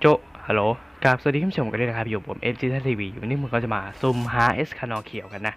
โจฮัลโหลกราบสวัสดีท่านผู้ชมกันด้วยนะครับ อยู่ผมเอฟซีทีวีวันนี้ผมก็จะมาซุ่มหาเอสคานอเขียวกันนะ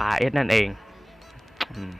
ปลาเอสนั่นเองอืม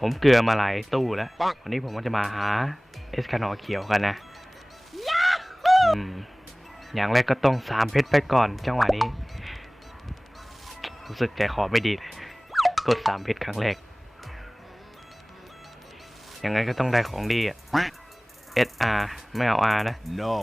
ผมเกลือมาหลายตู้แล้ว วันนี้ผมก็จะมาหาเอสคานอเขียวกันนะอืมอย่างแรกก็ต้องสามเพชรไปก่อน จังหวะนี้ รู้สึกใจคอไม่ดีเลยกดสามเพชรครั้งแรกอย่างนั้นก็ต้องได้ของดีอะ SR ไม่เอา R นะ No.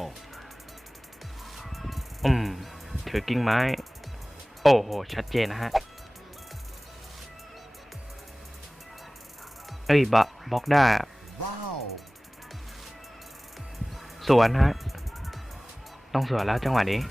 อืม ถือกิ่งไม้ โอ้โห ชัดเจนนะฮะ เอ้ยบะบล็อกได้อะ Wow. สวนฮะ ต้องสวนแล้วจังหวะนี้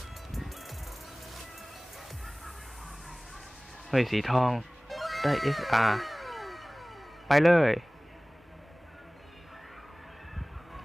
เฮ้ย สีทองได้ SR ไปเลย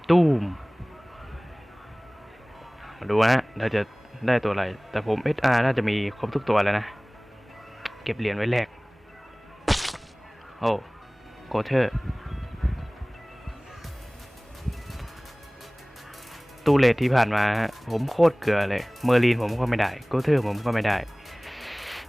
ตูมมาดูนะเราจะได้ตัวอะไร แต่ผม SR น่าจะมีครบทุกตัวแล้วนะ เก็บเหรียญไว้แลกโอ้โกเทอร์ ตู้เลทที่ผ่านมาฮะผมโคตรเกลือเลย เมอร์ลีนผมก็ไม่ได้ โกเทอร์ผมก็ไม่ได้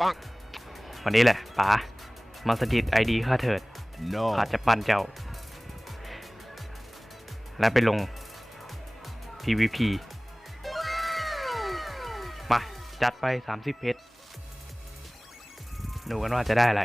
ปังวันนี้แหละป๋ามาสถิตไอดีค่าเถิด No. อาจจะปั้นเจ้า และไปลง PVP มา จัดไป 30 เพชรดูกันว่าจะได้อะไร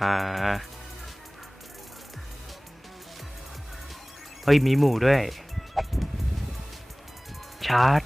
หา เฮ้ย มีหมูด้วย ชาร์จ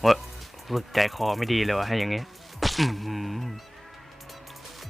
เว้ยรู้สึกใจคอไม่ดีเลยวะให้อย่างงี้อื อหือ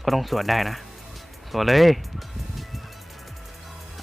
ก็ต้องสวนได้นะ สวนเลย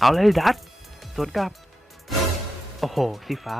เอาเลยดัดสวนกลับ โอ้โห สีฟ้า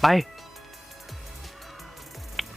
ไป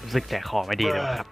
รู้สึกใจคอไม่ดีเลยวครับ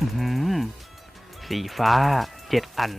อือหือสีฟ้าเจ็ดอัน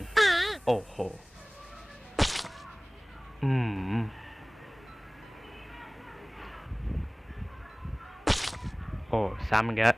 โอ้โห ซ้ำอีกแล้ว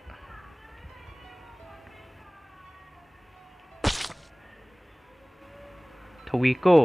ทวีโก้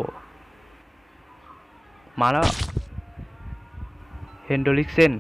มาแล้ว เฮนโดริกเซน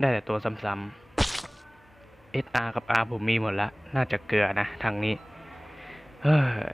ได้แต่ตัวซ้ำๆ SR กับ R ผมมีหมดล้วน่าจะเกลือนะ ทางนี้เฮ้ย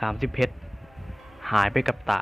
สามสิบเพชร หายไปกับตา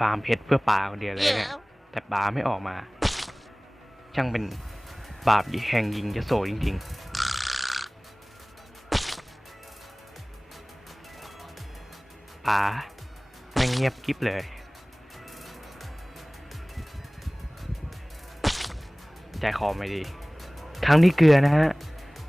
ฟาร์มเพชรเพื่อปลาคนเดียวเลยเนี่ยแต่ปลาไม่ออกมา ช่างเป็นบาปแห่งยิงจะโสจริง ๆปลาไม่งเงียบกิ๊บเลย ใจคอไม่ดี ครั้งที่เกลือนะฮะ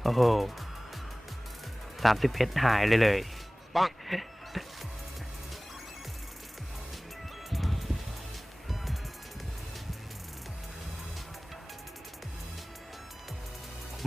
โอ้โหสามสิบเพชรหายเลยเลย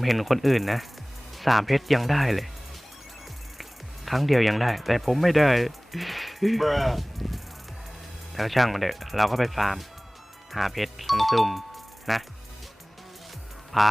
เห็นคนอื่นนะสามเพชรยังได้เลย ครั้งเดียวยังได้ แต่ผมไม่ได้ Bruh. แต่ก็ช่างมันเถอะเราก็ไปฟาร์ม หาเพชรซัมซุมนะผา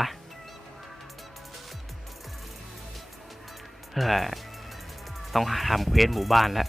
เฮ้ยต้องหาทำเควสหมู่บ้านแล้ว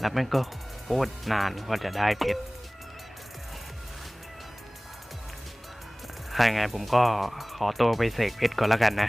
แล้วแม่งก็โคตรนานกว่าจะได้เพชร ถ้าอย่างไงผมก็ขอตัวไปเสกเพชรก่อนแล้วกันนะ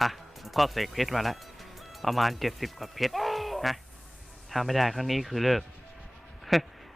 อะ ผมก็เสกเพชรมาแล้ว ประมาณ70กว่าเพชรนะ ถ้าไม่ได้ครั้งนี้คือเลิก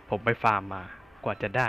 ผมไปฟาร์มมากว่าจะได้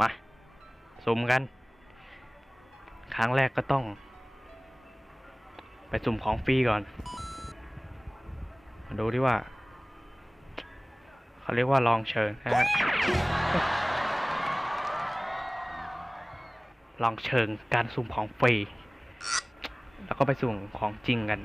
มาสุ่มกัน ครั้งแรกก็ต้อง ไปสุ่มของฟรีก่อน มาดูดิว่า เขาเรียกว่าลองเชิญนะฮะ ลองเชิงการสุ่มของฟรี แล้วก็ไปสุ่มของจริงกัน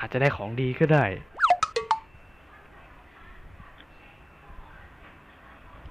อาจจะได้ของดีก็ได้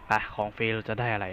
ไปของฟรีเราจะได้อะไร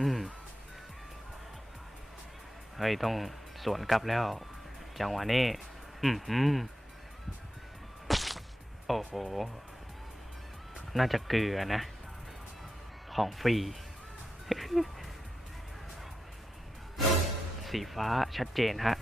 อืม เฮ้ย ต้องสวนกลับแล้ว จังหวะนี้ อืมฮึม โอ้โห น่าจะเกลือนะ ของฟรี สีฟ้าชัดเจนฮะ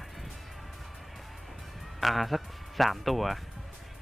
อ่า สักสามตัว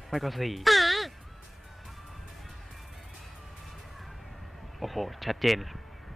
ไม่ก็สี่ โอ้โห ชัดเจน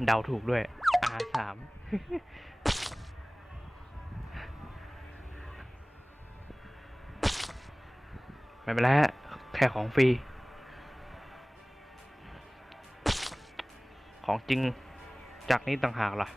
เดาถูกด้วย อ่าสามไม่เป็นไรฮะ แค่ของฟรี ของจริงจากนี้ต่างหากล่ะ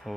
โอ้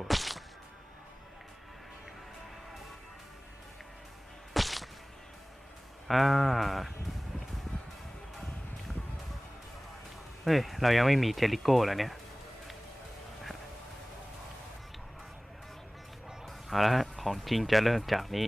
อ่า เฮ้ย เรายังไม่มีเจลิโก้แล้วเนี่ย เอาละฮะ ของจริงจะเริ่มจากนี้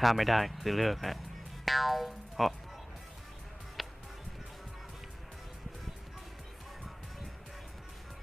ถ้าไม่ได้คือเลิกฮะเพราะ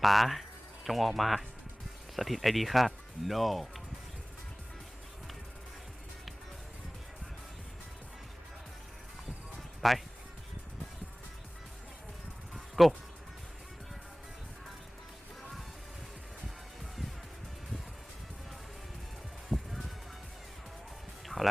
ป๋าจงออกมา สถิตไอดีคาด No. ไป go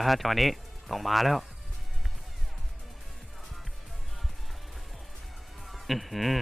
ฮะจังหวะนี้ต้องมาแล้วอือหือ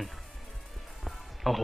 โอ้โห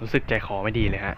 รู้สึกใจคอไม่ดีเลยฮะ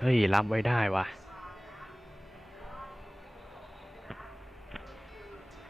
เฮ้ย รับไว้ได้วะ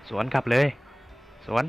สวนกลับเลย สวน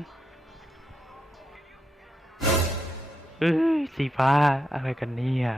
เอ้ยสีฟ้า อะไรกันเนี่ย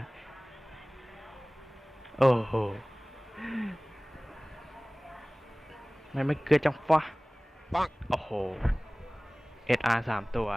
โอ้โห ไม่ไม่เกลือจังฟ้าปังโอ้โห SR สามตัว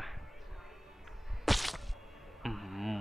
อืม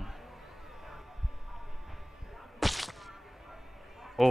โอ้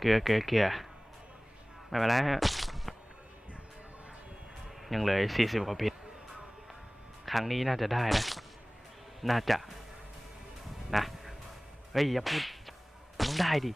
เกลือเกลือเกลือไม่เป็นไรฮะ ยังเหลือสี่สิบกว่าพิษ ครั้งนี้น่าจะได้นะ น่าจะนะ เฮ้ยอย่าพูดต้องได้ดิ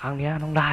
ครั้งเนี้ยต้องได้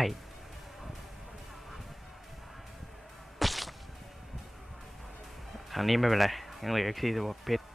ครั้งนี้ไม่เป็นไร ยังเหลืออีกสี่สิบเพชร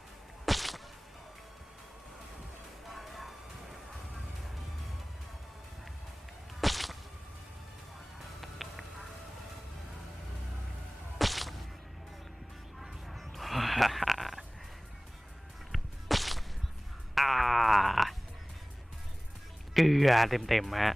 เกลือเต็มๆฮะ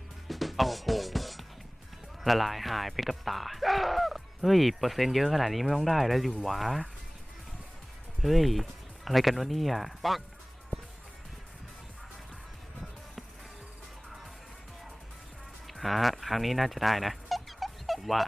โอ้โห ละลายหายไปกับตา เฮ้ย เปอร์เซ็นต์เยอะขนาดนี้ไม่ต้องได้แล้วอยู่หวะ เฮ้ย อะไรกันวะเนี่ยปังฮะครั้งนี้น่าจะได้นะผมว่า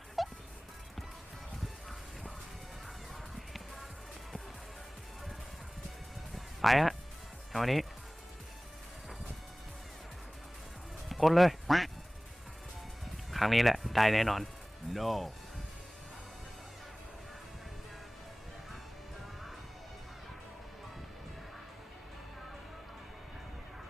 ไปฮะเอาวันนี้ กดเลย ครั้งนี้แหละ ได้แน่นอน No.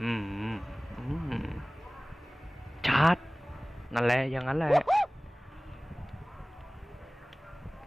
อืมอืมอืมชาร์จ นั่นแหละ อย่างนั้นแหละ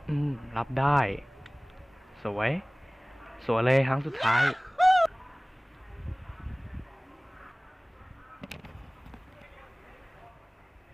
อืม รับได้ สวย สวยเลยครั้งสุดท้าย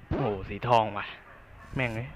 โอ้โห สีทองว่ะ แม่งเลย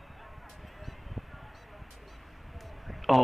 โอ้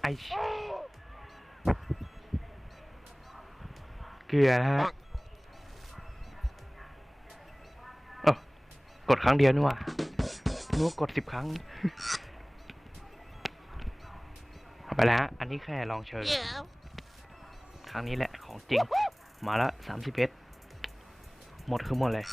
ไอเกลือนะฮะเอ้ากดครั้งเดียวนี่ว่านึกว่ากดสิบครั้งเอาไปแล้ว อันนี้แค่ลองเชิญ ครั้งนี้แหละของจริง มาแล้วสามสิบเอ็ดหมดคือหมดเลย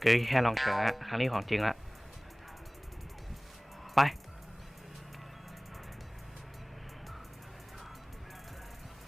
เมื่อกี้แค่ลองเชิญนะครั้งนี้ของจริงละไป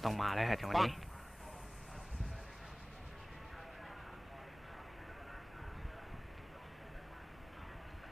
ต้องมาแล้วฮะจังหวะนี้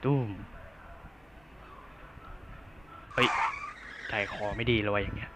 ตุ้มเฮ้ยใจคอไม่ดีเลยวะอย่างเงี้ย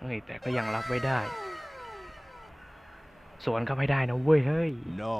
เฮ้ยแต่ก็ยังรับไว้ได้ สวนก็ไม่ได้นะเว้ยเฮ้ย No.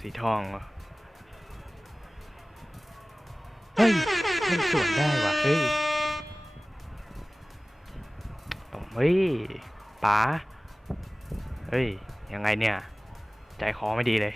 สีทองเหรอเฮ้ย มันสวนได้ว่ะ เฮ้ยโอ้เฮ้ยป๋าเฮ้ย ยังไงเนี่ย ใจคอไม่ดีเลย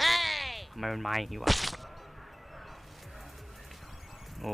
ทำไมมันมาอย่างนี้วะ โอ้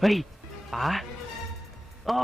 เฮ้ย ป๋าอ้อ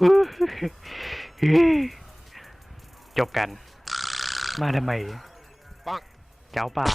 Bruh. จบกัน มาทำไมปังเจ้าป๋า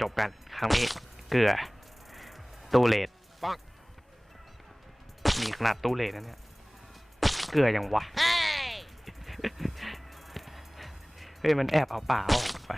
จบกันครั้งนี้เกลือ ตู้เลดปังมีขนาดตู้เลดนะเนี่ย เกลือยังวะ เฮ้ย มันแอบเอาป่าออกป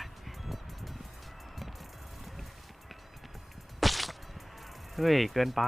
เฮ้ย เกินไป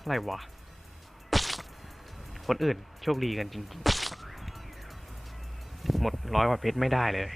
อะไรวะ คนอื่นโชคดีกันจริงๆ หมดร้อยกว่าเพชรไม่ได้เลย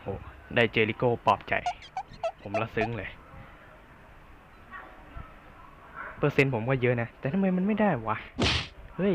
โหได้เจอริโก้ปลอบใจ ผมละซึ้งเลย เปอร์เซ็นต์ผมก็เยอะนะ แต่ทำไมมันไม่ได้วะ เฮ้ย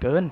เกิน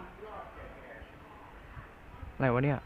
อะไรวะเนี่ย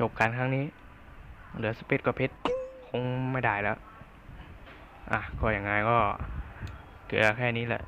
จบการครั้งนี้ เหลือสเปซกับเพชรคงไม่ได้แล้ว อะ ก็อย่างไงก็เกลือแค่นี้แหละ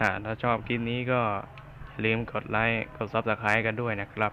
อ่า ถ้าชอบคลิปนี้ก็ลืมกดไลค์ กดซับสไครต์กันด้วยนะครับ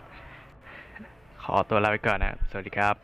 ขอตัวลาไปก่อนนะ สวัสดีครับ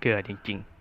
เกลือจริง ๆ